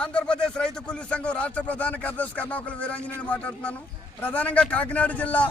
ఆంధ్రప్రదేశ్ రైతు కూలీ సంఘం రాష్ట్ర ప్రధాన కార్యదర్శి కర్ణాకుల వీరాంజనేని మాట్లాడుతున్నాను. ప్రధానంగా కాకినాడ జిల్లా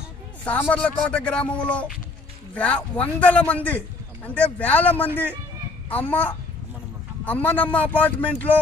సామర్లకోట గ్రామంలో వే వందల మంది అంటే వేల మంది అమ్మ అమ్మనమ్మ అపార్ట్మెంట్లో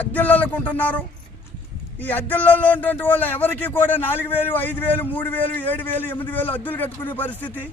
అద్దెళ్ళకు ఉంటున్నారు ఈ అద్దెలలో ఉన్నటువంటి వాళ్ళు ఎవరికి కూడా నాలుగు వేలు ఐదు వేలు మూడు వేలు ఏడు వేలు ఎనిమిది వేలు అద్దెలు కట్టుకునే పరిస్థితి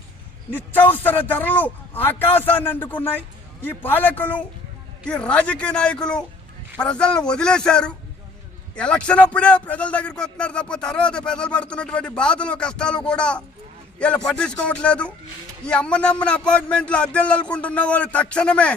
నిత్యావసర ధరలు ఆకాశాన్ని అంటుకున్నాయి. ఈ పాలకులు ఈ రాజకీయ నాయకులు ప్రజలను వదిలేశారు. ఎలక్షన్ అప్పుడే ప్రజల దగ్గరికి వస్తున్నారు తప్ప తర్వాత ప్రజలు పడుతున్నటువంటి బాధలు కష్టాలు కూడా వీళ్ళు పట్టించుకోవట్లేదు. ఈ అమ్మనమ్మని అపార్ట్మెంట్లో అద్దెలు అనుకుంటున్న వాళ్ళు తక్షణమే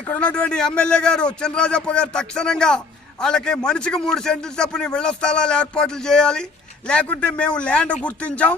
ఇక్కడ ఉన్నటువంటి ఎమ్మెల్యే గారు చినరాజప్ప గారు తక్షణంగా వాళ్ళకి మనిషికి మూడు సెంట్లు చప్పుని ఇళ్ళ స్థలాలు ఏర్పాట్లు చేయాలి. లేకుంటే మేము ల్యాండ్ గుర్తించాం.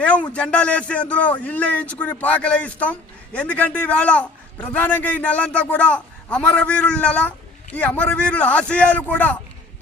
మేము జెండాలు వేసి అందులో ఇళ్ళు వేయించుకుని పాకలు వేయిస్తాం ఎందుకంటే ఈవేళ ప్రధానంగా ఈ నెలంతా కూడా అమరవీరుల నెల. ఈ అమరవీరుల ఆశయాలు కూడా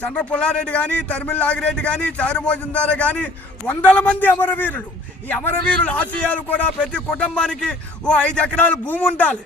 చంద్ర పుల్లారెడ్డి కానీ తరిమిల్ నాగిరెడ్డి కానీ చారుమోజుందారు కానీ వందల మంది అమరవీరులు. ఈ అమరవీరుల ఆశయాలు కూడా ప్రతి కుటుంబానికి ఓ ఐదు ఎకరాల భూమి ఉండాలి.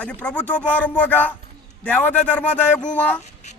అది ప్రభుత్వ ప్రారంభంగా దేవత ధర్మాదాయ భూమా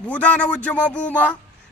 భూదాన ఉద్యమ భూమా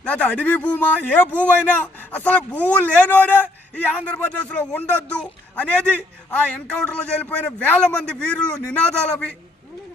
లేదా అడవి భూమా ఏ భూమి అయినా అసలు భూములు లేనోడే ఈ ఆంధ్రప్రదేశ్లో ఉండొద్దు అనేది ఆ ఎన్కౌంటర్లో చనిపోయిన వేల మంది వీరులు నినాదాలు అవి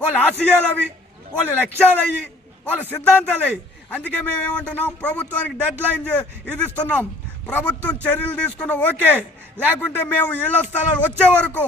వాళ్ళ ఆశయాలు అవి వాళ్ళ లక్ష్యాలు అయ్యి వాళ్ళ సిద్ధాంతాలు అయ్యి. అందుకే మేము ఏమంటున్నాం ప్రభుత్వానికి డెడ్ లైన్ ఇదిస్తున్నాం ప్రభుత్వం చర్యలు తీసుకున్న ఓకే. లేకుంటే మేము ఇళ్ళ స్థలాలు వచ్చే వరకు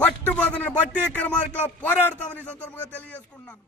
పట్టుబదులను బట్టి ఎక్కడ మార్కులో పోరాడతామని సందర్భంగా తెలియజేసుకుంటున్నాను.